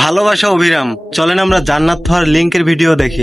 ভালোবাসা অভিরাম। চলেন আমরা জান্নাত হওয়ার লিঙ্কের ভিডিও দেখি।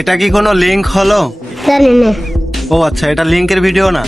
এটা কি কোনো লিঙ্ক হলো? জানি না। ও আচ্ছা এটা লিঙ্কের ভিডিও না।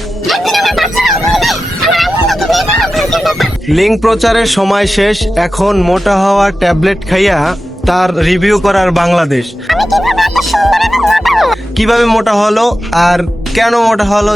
লিঙ্ক প্রচারের সময় শেষ এখন মোটা হওয়ার ট্যাবলেট খাইয়া তার রিভিউ করার বাংলাদেশ। কীভাবে মোটা হলো আর কেন মোটা হলো?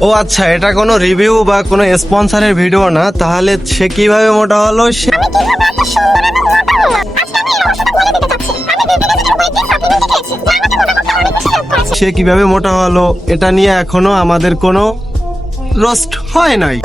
ও আচ্ছা এটা কোনো রিভিউ বা কোনো স্পন্সরের ভিডিও না তাহলে সে কীভাবে মোটা হলো সে সে কীভাবে মোটা হলো এটা নিয়ে এখনও আমাদের কোনো রোস্ট হয় নাই।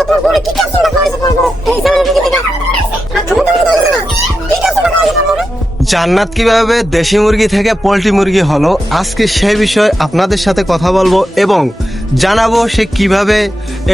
জান্নাত কীভাবে দেশি মুরগি থেকে পোলট্রি মুরগি হলো আজকে সেই বিষয়ে আপনাদের সাথে কথা বলব এবং জানাব সে কীভাবে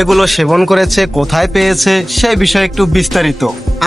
এগুলো সেবন করেছে, কোথায় পেয়েছে, সেই বিষয়ে একটু বিস্তারিত।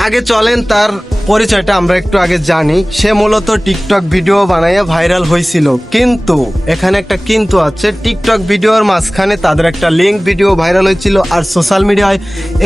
আগে চলেন, তার পরিচয়টা আমরা একটু আগে জানি। সে মূলত টিকটক ভিডিও বানাইয়া ভাইরাল হয়েছিল কিন্তু, এখানে একটা কিন্তু আছে, টিকটক ভিডিওর মাঝখানে তাদের একটা লিঙ্ক ভিডিও ভাইরাল হয়েছিল আর সোশ্যাল মিডিয়ায়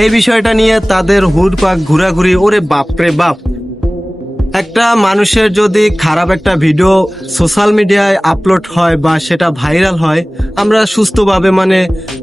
এই বিষয়টা নিয়ে তাদের হুড়পাক ঘোরাঘুরি, ওরে বাপরে বাপ। একটা মানুষের যদি খারাপ একটা ভিডিও সোশ্যাল মিডিয়ায় আপলোড হয় বা সেটা ভাইরাল হয় আমরা সুস্থভাবে মানে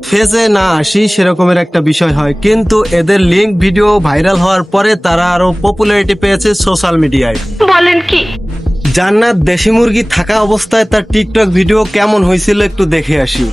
ফেজে না আসি সেরকমের একটা বিষয় হয়। কিন্তু এদের লিঙ্ক ভিডিও ভাইরাল হওয়ার পরে তারা আরও পপুলারিটি পেয়েছে সোশ্যাল মিডিয়ায় বলেন কি? জান্নাত দেশি মুরগি থাকা অবস্থায় তার টিকটক ভিডিও কেমন হয়েছিল একটু দেখে আসি।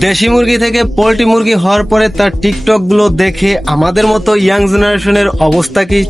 দেশি মুরগি থেকে পোল্ট্রি মুরগি হওয়ার পরে তার টিকটকগুলো দেখে আমাদের মতো ইয়াং জেনারেশনের অবস্থা কি?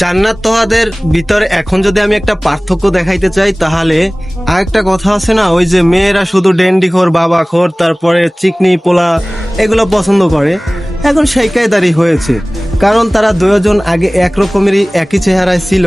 জান্নাত তোহাদের ভিতরে এখন যদি আমি একটা পার্থক্য দেখাইতে চাই, তাহলে আরেকটা কথা আছে না, ওই যে মেয়েরা শুধু ডেন্ডি খোর, বাবা খোর, তারপরে চিকনি, পোলা এগুলো পছন্দ করে। এখন সেই কায়দারি হয়েছে। কারণ তারা দুজন আগে একরকমেরই একই চেহারায় ছিল।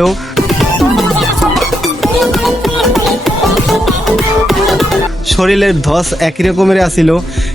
শরীরের ধস একই রকমের আছিল,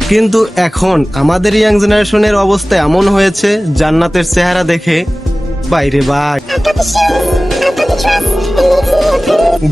কিন্তু এখন আমাদের ইয়াং জেনারেশনের অবস্থা এমন হয়েছে, জান্নাতের চেহারা দেখে বাইরে বাই।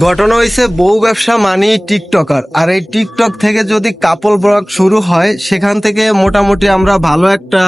ঘটনা হয়েছে বউ ব্যবসা মানি টিকটকার। আর এই টিকটক থেকে যদি কাপল ব্লগ শুরু হয়, সেখান থেকে মোটামুটি আমরা ভালো একটা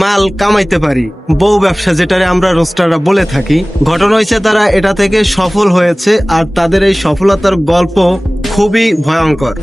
মাল কামাইতে পারি। বউ ব্যবসা যেটারে আমরা রোস্টাররা বলে থাকি। ঘটনা হয়েছে তারা এটা থেকে সফল হয়েছে, আর তাদের এই সফলতার গল্প খুবই ভয়ঙ্কর।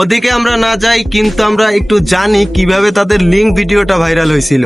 ওদিকে আমরা না যাই, কিন্তু আমরা একটু জানি কীভাবে তাদের লিঙ্ক ভিডিওটা ভাইরাল হয়েছিল।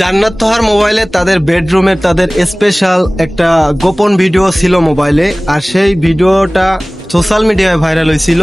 জান্নাত তোহার মোবাইলে তাদের বেডরুমের তাদের স্পেশাল একটা গোপন ভিডিও ছিল মোবাইলে আর সেই ভিডিওটা সোশ্যাল মিডিয়ায় ভাইরাল হয়েছিল।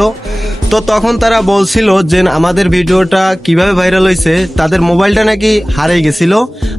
তো তখন তারা বলছিল যে, আমাদের ভিডিওটা কীভাবে ভাইরাল হয়েছে, তাদের মোবাইলটা নাকি হারিয়ে গেছিল,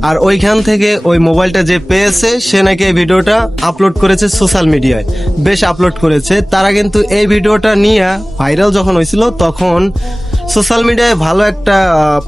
আর ওইখান থেকে ওই মোবাইলটা যে পেয়েছে, সে নাকি এই ভিডিওটা আপলোড করেছে সোশ্যাল মিডিয়ায়। বেশ আপলোড করেছে। তারা কিন্তু এই ভিডিওটা নিয়ে ভাইরাল যখন হয়েছিল, তখন সোশ্যাল মিডিয়ায় ভালো একটা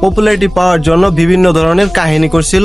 পপুলারিটি পাওয়ার জন্য বিভিন্ন ধরনের কাহিনী করছিল।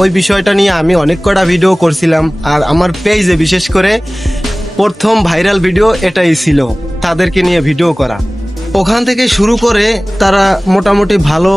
ওই বিষয়টা নিয়ে আমি অনেক কটা ভিডিও করছিলাম। আর আমার পেজে বিশেষ করে প্রথম ভাইরাল ভিডিও এটাই ছিল, তাদেরকে নিয়ে ভিডিও করা। ওখান থেকে শুরু করে তারা মোটামুটি ভালো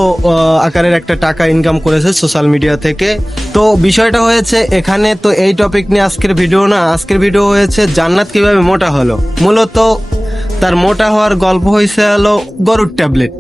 আকারের একটা টাকা ইনকাম করেছে সোশ্যাল মিডিয়া থেকে। তো বিষয়টা হয়েছে এখানে, তো এই টপিক নিয়ে আজকের ভিডিও না, আজকের ভিডিও হয়েছে জান্নাত কীভাবে মোটা হলো। মূলত তার মোটা হওয়ার গল্প হয়েছে হলো গরুর ট্যাবলেট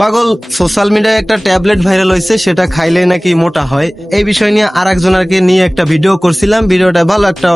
পাগল সোশ্যাল মিডিয়ায় একটা ট্যাবলেট ভাইরাল হয়েছে, সেটা খাইলে নাকি মোটা হয়। এই বিষয় নিয়ে আর একজনকে নিয়ে একটা ভিডিও করছিলাম ভিডিওটা ভালো একটা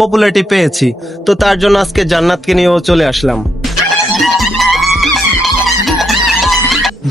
পপুলারিটি পেয়েছি। তো তার জন্য আজকে জান্নাতকে নিয়েও চলে আসলাম।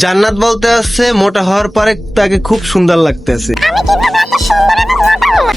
জান্নাত বলতে আছে, মোটা হওয়ার পরে তাকে খুব সুন্দর লাগতেছে।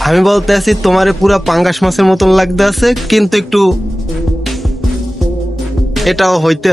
আমি বলতে আছি, তোমার পুরো পাঙ্গাস মাছের মতন লাগতে আছে, কিন্তু একটু এটাও হইতে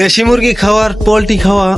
দেশি মুরগি খাওয়ার পোলট্রি খাওয়া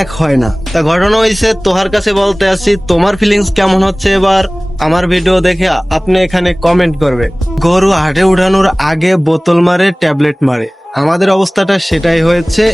এক হয় না। তা ঘটনা হয়েছে তোহার কাছে বলতে আসি, তোমার ফিলিংস কেমন হচ্ছে এবার? আমার ভিডিও দেখে আপনি এখানে কমেন্ট করবে। গরু হাটে উঠানোর আগে বোতল মারে, ট্যাবলেট মারে। আমাদের অবস্থাটা সেটাই হয়েছে।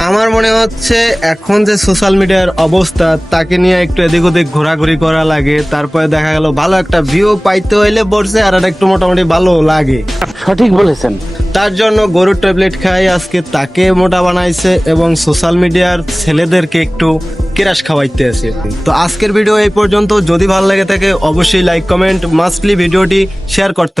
আমার মনে হচ্ছে এখন যে সোশ্যাল মিডিয়ার অবস্থা, তাকে নিয়ে একটু এদিক ওদিক ঘোরাঘুরি করা লাগে। তারপরে দেখা গেল, ভালো একটা ভিউ পাইতে হইলে বসে, আর একটু মোটামুটি ভালো লাগে। সঠিক বলেছেন। তার জন্য গরুর ট্যাবলেট খাই, আজকে তাকে মোটা বানাইছে এবং সোশ্যাল মিডিয়ার ছেলেদেরকে একটু কেরাস খাওয়াইতে আছে। তো আজকের ভিডিও এই পর্যন্ত। যদি ভালো লাগে থাকে, অবশ্যই লাইক কমেন্ট মাস্টলি ভিডিওটি শেয়ার করতে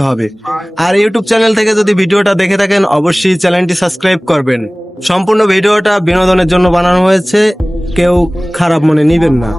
হবে। আর ইউটিউব চ্যানেল থেকে যদি ভিডিওটা দেখে থাকেন, অবশ্যই চ্যানেলটি সাবস্ক্রাইব করবেন। সম্পূর্ণ ভিডিওটা বিনোদনের জন্য বানানো হয়েছে। কেউ খারাপ মনে নিবেন না।